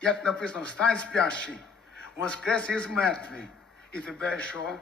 Як написано, встань спящий, воскрес із мертвих. І тебе що?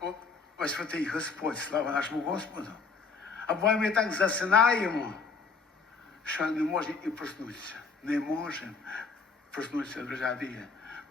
О, ось святий Господь, слава нашому Господу. Або ми так засинаємо, що не можемо і проснутися. Не можемо проснутися, друзі.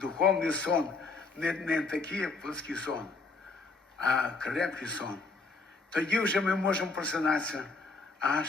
Духовний сон, не, не такий плоский сон, а крепкий сон. Тоді вже ми можемо просинатися аж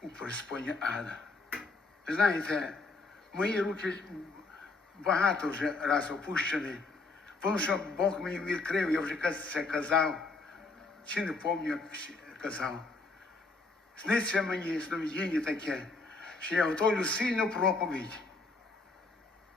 у приспоні ада. Ви знаєте, мої руки багато вже раз опущені, тому що Бог мені відкрив, я вже це казав, чи не пам'ятаю, як казав. Сниться мені сновидіння таке, що я готовлю сильну проповідь.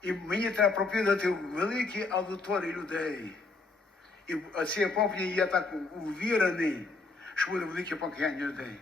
І мені треба проповідати в великій аудиторії людей. І в цій проповіді я так увірений, що буде велике покаяння людей.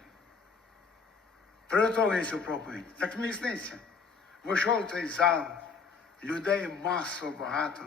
Приготовлені цю проповідь. Так мені сниться. Вийшов той зал, людей масово багато,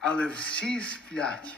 але всі сплять.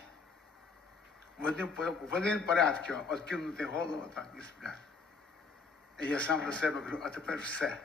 В один, в один порядку откинути голову так і сплять. І я сам до себе кажу, а тепер все.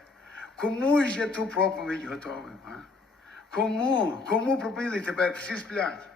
Кому ж я ту проповідь готовий? А? Кому? Кому проповідати тепер? Всі сплять.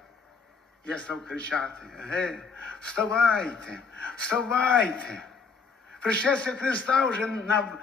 Я став кричати: Ге, вставайте, вставайте. Пришестя Христа вже на,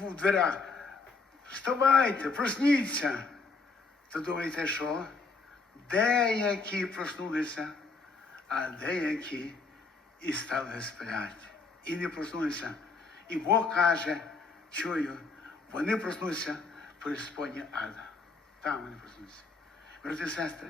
в дверях. Вставайте, просніться. То думаєте, що? Деякі проснулися, а деякі і стали сплять. І не проснулися. І Бог каже, чую, вони проснуться при споні ада. Там вони проснуться. Брати сестри,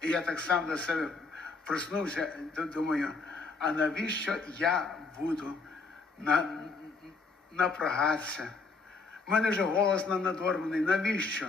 і я так сам до себе проснувся, думаю, а навіщо я буду на, напрягатися? У мене вже голос на- надорваний. Навіщо?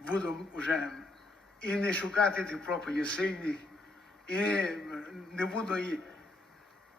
Буду вже і не шукати тих проповідей сильних, і не буду і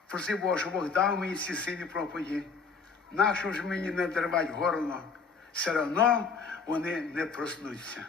просив Бога, щоб Бог дав мені ці сильні проповіді. Нащо ж мені не дервати горло? Все одно вони не проснуться.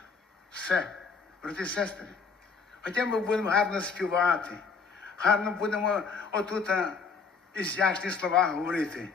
Все, брати і сестри. Хоча ми будемо гарно співати, гарно будемо отут а, ізящні слова говорити.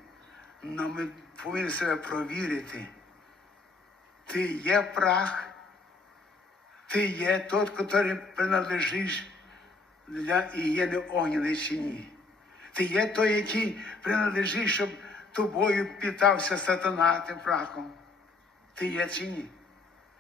Але ми повинні себе провірити. Ти є прах, ти є тот, який принадлежиш для і є не огняний чи ні. Ти є той, який принадлежить, щоб тобою питався сатана тим прахом. Ти є чи ні?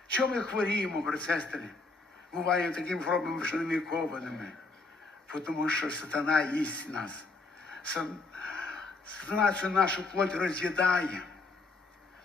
Що ми хворіємо, брат сестри? Буває таким хворобами, що не кованими. Тому що сатана їсть нас. Сатана нашу плоть роз'їдає.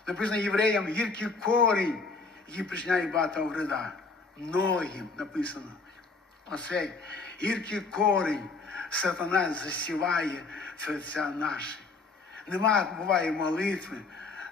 Написано євреям гіркий корінь, який причиняє багато вреда. Многим написано. Оцей гіркий корінь сатана засіває серця наші. Нема, буває молитви,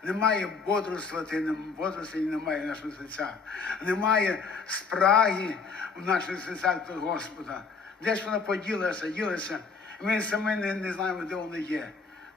немає бодрствувати, бодрості немає в наших серцях. Немає спраги в наших серцях до Господа. Десь вона поділася, ділася. Ми самі не, не знаємо, де вона є.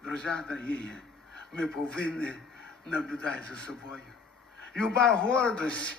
Друзі, дорогі, ми повинні наблюдати за собою. Люба гордость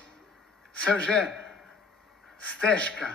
це вже стежка,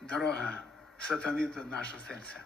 дорога сатани до нашого серця.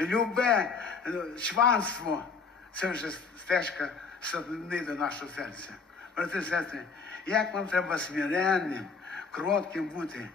Любе е, чванство це вже стежка сатани до нашого серця. Брати і сестри, як нам треба смиренним, кротким бути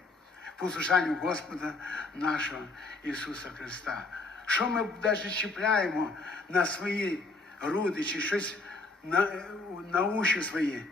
послушанню Господа нашого Ісуса Христа. Що ми навіть чіпляємо на свої груди чи щось на, на уші свої,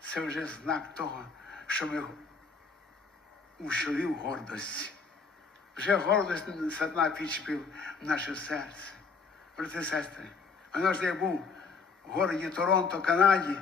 це вже знак того, що ми ушли в гордость. Вже гордость сатана підчепив в наше серце. Брати і сестри, воно ж я був в городі Торонто, Канаді,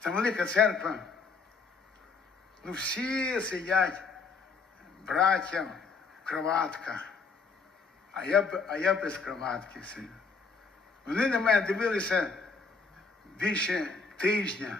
там велика церква. Ну всі сидять, браття в кроватках, а я, а я без кроватки сидів. Вони на мене дивилися більше тижня.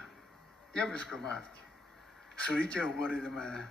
Я без кроватки. Суріття говорить до мене.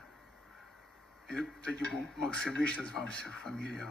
І тоді був Максимич назвався фамілія.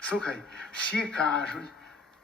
Слухай, всі кажуть,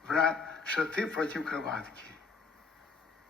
брат, що ти проти кроватки.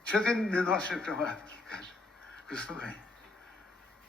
Що ти не носиш кроватки? каже. Слухай,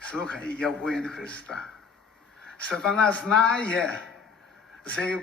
слухай, я воїн Христа. Сатана знає, за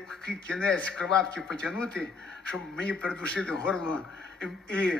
кінець кроватки потягнути, щоб мені передушити горло і, і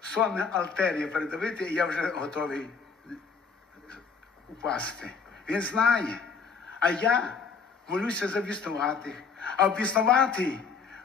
сонне артерія передавити, і я вже готовий упасти. Він знає. А я молюся за біснуватих. А біснуватий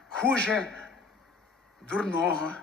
хуже дурного,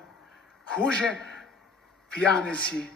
хуже п'яниці.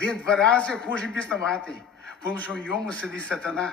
Він два рази хуже біснуватий, тому що в ньому сидить сатана.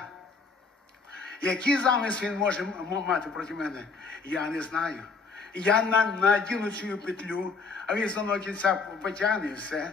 Який замисел він може мати проти мене, я не знаю. Я на, надіну цю петлю, а він з одного кінця потягне і все.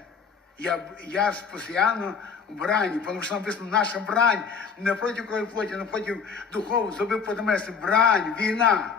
Я, я постійно в брані, тому що написано, наша брань не проти крові плоті, не проти духов, зуби подомеси. Брань, війна.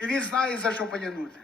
І він знає, за що потягнути.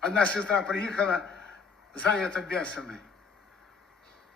Одна сестра приїхала, зайнята бесами.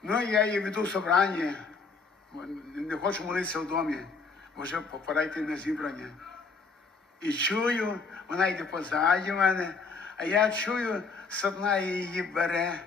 Ну, я її веду в собрання, не хочу молитися в домі, вже пора на зібрання. І чую, вона йде позаді мене, а я чую, сатана її бере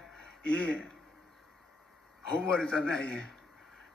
і говорить до неї.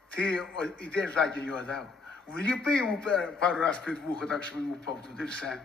Ти ідеш ззаді його дав. Вліпи йому пару разів під вухо, так що він упав туди все.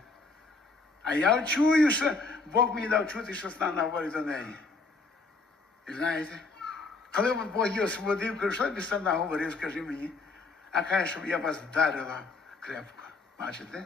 А я чую, що Бог мені дав чути, що сатана говорить до неї. І знаєте, коли Бог її освободив, кажу, що тобі сатана говорив, скажи мені. А каже, щоб я вас вдарила крепко. Бачите?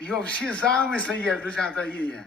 Його всі замисли є, друзята є.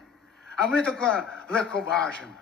А ми тако легковажимо.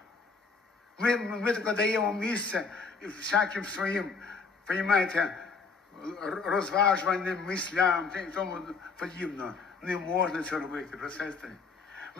Ми, ми тако даємо місце всяким своїм, розумієте, розважуванням, мислям і тому подібно. Не можна це робити, сестри.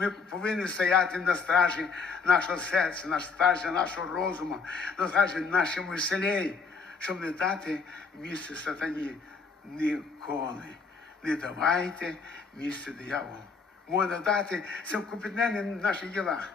Ми повинні стояти на стражі нашого серця, на стражі нашого розуму, на стражі наших мислей, щоб не дати місце сатані ніколи. Не давайте місце дияволу. Можна дати це в наших ділах.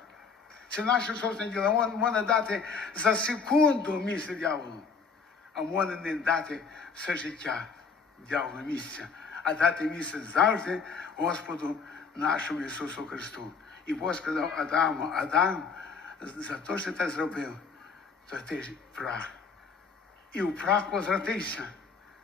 Це наше собственне діло. Мон- Можна дати за секунду місце дьяволу, а можна не дати все життя дьяволу місця, а дати місце завжди Господу нашому Ісусу Христу. І Бог сказав Адаму, Адам, за те, що ти зробив, то ти ж прах. І в прах возвратився.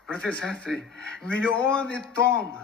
Брати сестри, мільйони тонн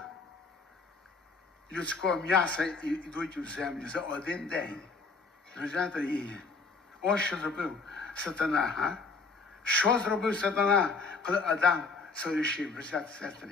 людського м'яса йдуть у землю за один день. Друзі дорогі, ось що зробив сатана. А? Що зробив сатана, коли Адам сорішив, браття і сестри?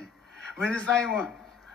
Ми не знаємо,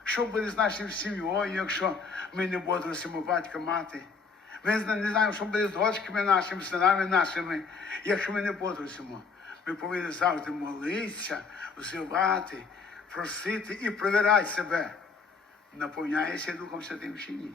що буде з нашою сім'єю, якщо ми не бодросимо батька мати. Ми не знаємо, що буде з дочками нашими, синами нашими, якщо ми не бодросимо. Ми повинні завжди молитися, взивати, просити і провіряти себе. Наповняється Духом Святим чи ні.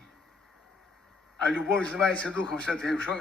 А любов називається Духом Святим. Якщо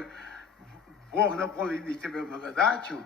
Бог наповнить тебе благодаттю,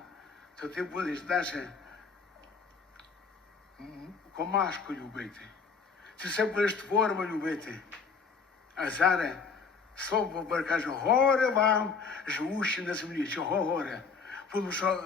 то ти будеш навіть комашку любити. Ти все будеш творимо любити. А зараз Слово Боже каже, горе вам, живущі на землі. Чого горе? Тому що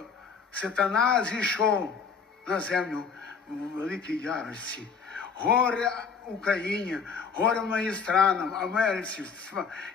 сатана зійшов на землю в великій ярості. Горе Україні, горе моїм странам, Америці,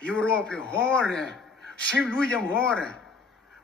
Європі, горе. Всім людям горе.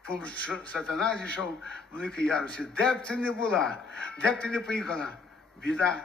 Тому що сатана зійшов в великій ярості. Де б ти не була, де б ти не поїхала, біда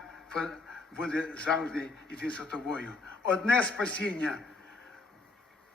буде завжди йти за тобою. Одне спасіння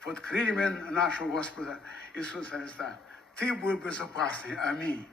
під крильми нашого Господа Ісуса Христа. Ти будеш безопасний. Амінь.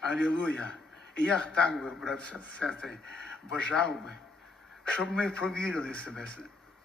Алілуя. І я так би, брат, сестри, бажав би, щоб ми провірили себе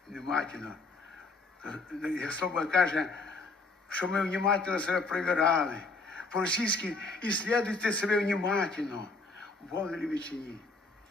внимательно. Як слово каже, щоб ми внимательно себе провірали. По-російськи ісследуйте себе внимательно. Волі ви чи ні.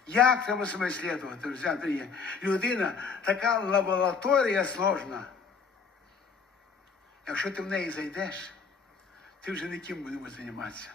Як треба себе слідувати, взяти? Людина така лабораторія сложна. Якщо ти в неї зайдеш, ти вже не тим будеш займатися.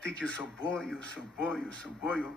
Тільки собою, собою, собою.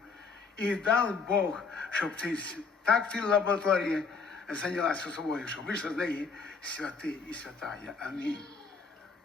І дав Бог, щоб ти так в цій лабораторії зайнялася собою, щоб вийшла з неї святий і святая. Амінь.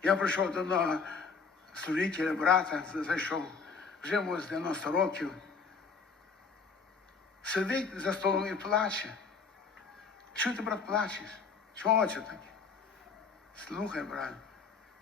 Я прийшов до одного служителя, брата, зайшов, вже йому з 90 років. Сидить за столом і плаче. Чого ти, брат, плачеш? Чого це таке? Слухай, брат,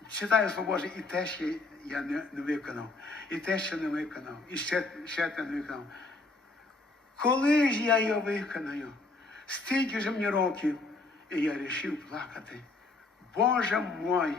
читаю Слово Боже, і те, що я не, не виконав, і те, що не виконав, і ще, ще те не виконав. Коли ж я його виконаю? Стільки ж мені років, і я вирішив плакати. Боже мой,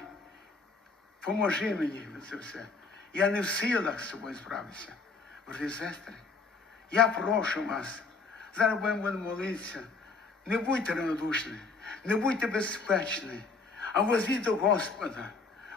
Поможи мені це все. Я не в силах з собою справитися. Брати сестри, я прошу вас, зараз будемо молитися. Не будьте равнодушні, не будьте безпечні, а возвіть до Господа.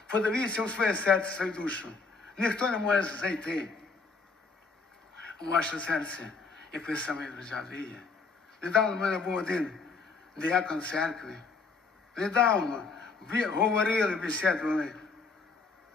Подивіться у своє серце, свою душу. Ніхто не може зайти у ваше серце, як ви самі, є. Недавно в мене був один диякон церкви. Недавно говорили, бесідували,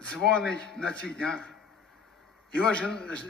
дзвонить на цих днях. Його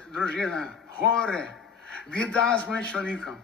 дружина горе, біда з моїм чоловіком.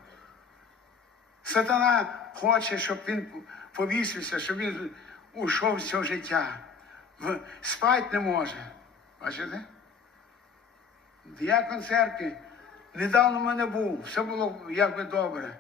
Сатана хоче, щоб він повісився, щоб він ушов з цього життя. Спать не може. Бачите? Діякон церкви недавно в мене був, все було якби добре.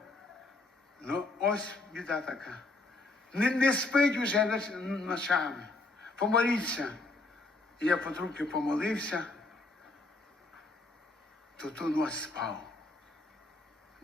Ну, ось біда така. Не, не спить уже ночами. Помоліться. Я по трубці помолився, то ту ніч спав.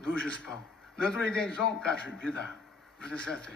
Дуже спав. На другий день знову кажуть, біда. Сестри,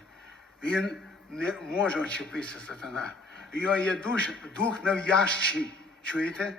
Він не може очепитися сатана. Його є душ, дух нав'язчий. Чуєте?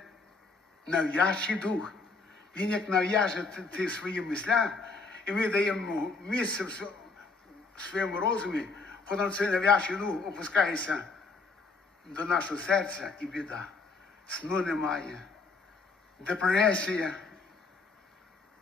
Нав'язчий дух. Він як нав'яже ти свої мисля, і ми даємо місце в своєму розумі, потім цей нав'язчий дух опускається до нашого серця і біда. Сну немає, депресія,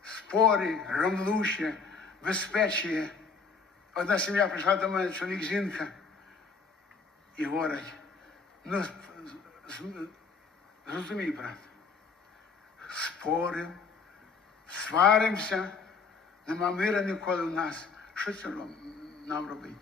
спори, равнодушие, безпечіє. Одна сім'я прийшла до мене, чоловік, жінка, і говорить, ну, зрозумій, брат, спорим, сваримося, нема мира ніколи в нас. Що це нам робити?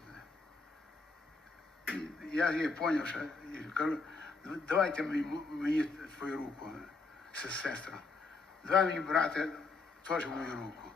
Я їй зрозумів, що кажу, «Ну, давайте мені, твою руку, сестра. Давай мені, брате, теж мою руку.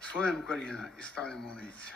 Сунемо коліна і стали молитися.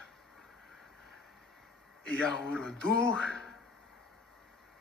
І я говорю, дух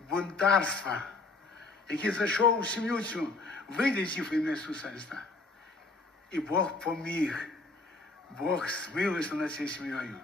бунтарства, який зайшов у сім'ю цю, вийде з ім'я Ісуса Христа. І Бог поміг. Бог смилився над цією сім'єю.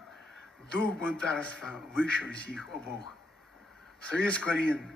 Дух бунтарства вийшов з їх обох. Стоїть з колін,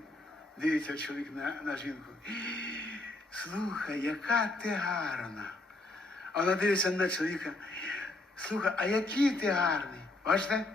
дивиться чоловік на, на жінку. Слухай, яка ти гарна. А вона дивиться на чоловіка. Слухай, а який ти гарний? Бачите?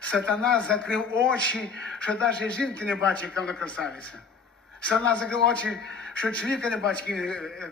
Сатана закрив очі, що навіть жінки не бачить, яка вона красавиця. Сатана закрив очі, що чоловіка не бачить, який він е, е,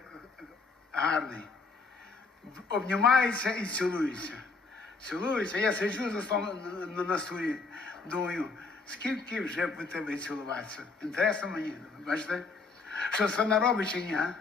гарний. Обнімається і цілується. Цілується. Я сиджу за столом на, стулі, думаю, скільки вже будете ви цілуватися? Інтересно мені, бачите? Що це робить чи ні? А?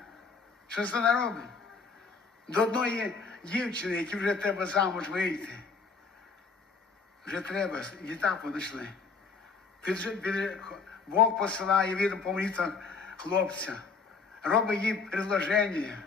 Що це робить? До одної дівчини, якій вже треба замуж вийти. Вже треба. Під, під, Бог посилає від помоліться хлопця, робить їй предложення.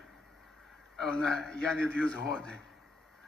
А вона, я не даю згоди.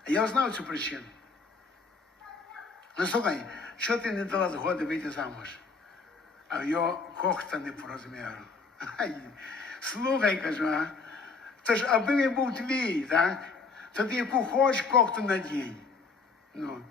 А я знав цю причину. Ну слухай, що ти не дала згоди вийти замуж? А в його кохта не по розміру. Слухай, кажу, а. Тож, аби він був твій, так? То ти яку хочеш кохту надінь. Ну,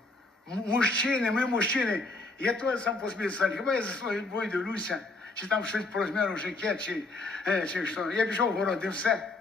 мужчини, ми мужчини. Я теж сам по собі сам. Хіба я за свою бою дивлюся, чи там щось по розміру життя, чи, е, чи що. Я пішов в город і все.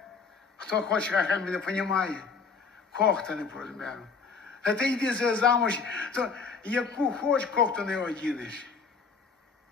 Хто хоче, хай мене понімає. Кохта не по розміру. А ти йди за замуж, то яку хоч кохту не одінеш.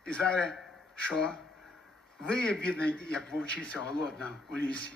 І зараз що? Ви є бідний, як вовчиця голодна у лісі.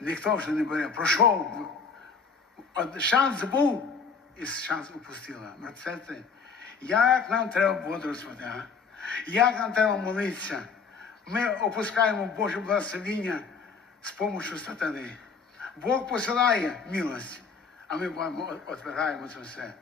Ніхто вже не бере. Пройшов. Шанс був, і шанс упустила. Це те. Як нам треба бодрствувати, а? Як нам треба молитися? Ми опускаємо Боже благословіння з допомогою сатани. Бог посилає милость, а ми відвергаємо це все.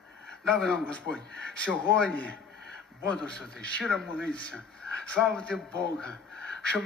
Дай нам Господь сьогодні бодрствувати, щиро молитися, славити Бога, щоб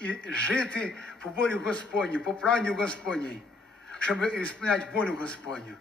і жити по волі Господній, по правді Господній, щоб ісполняти волю Господню.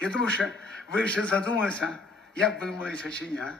Я думаю, що ви вже задумалися, як будемо молитися чи ні. а?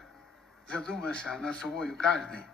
Над собою кожен.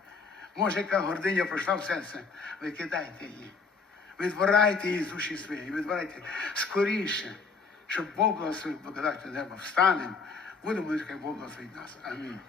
Може, яка гординя пройшла в серце, викидайте її. Відворайте її з душі своєї, відворайте скоріше, щоб Бог благословив благодать неба. Встанемо, будемо хай Бог благословить нас. Амінь.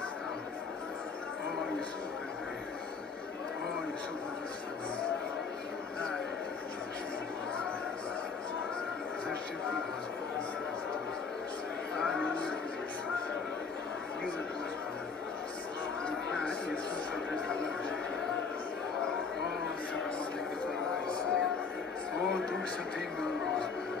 Святий милий Господи.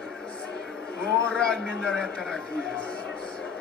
О, рай мінере терапія.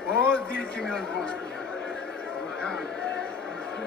О, діти милий Господи. Рука,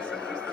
Ісуса Христа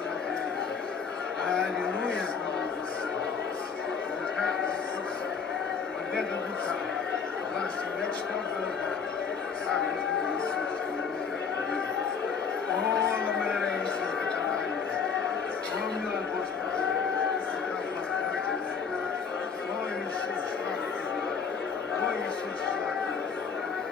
Алілуя, Рука, Одеда Духа.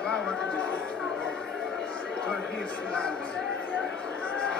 Слава тобі, Тобі слава.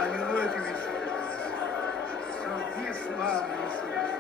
Аллилуйя тобі, Тобі слава, Ісус.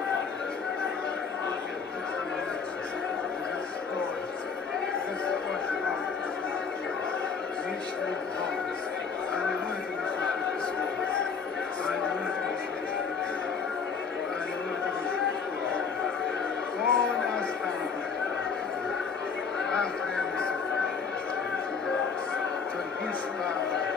Thank you.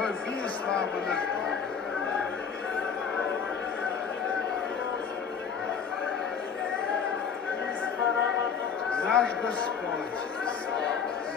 тобі слава Господь. Наш Господь,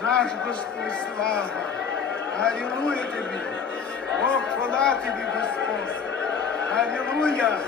наш Господь слава, Аллилуйя тобі, Бог хвала тобі, Господь, Аллилуйя,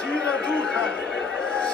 сила духа,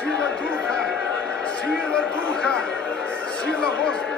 сила духа, сила духа, сила Господа.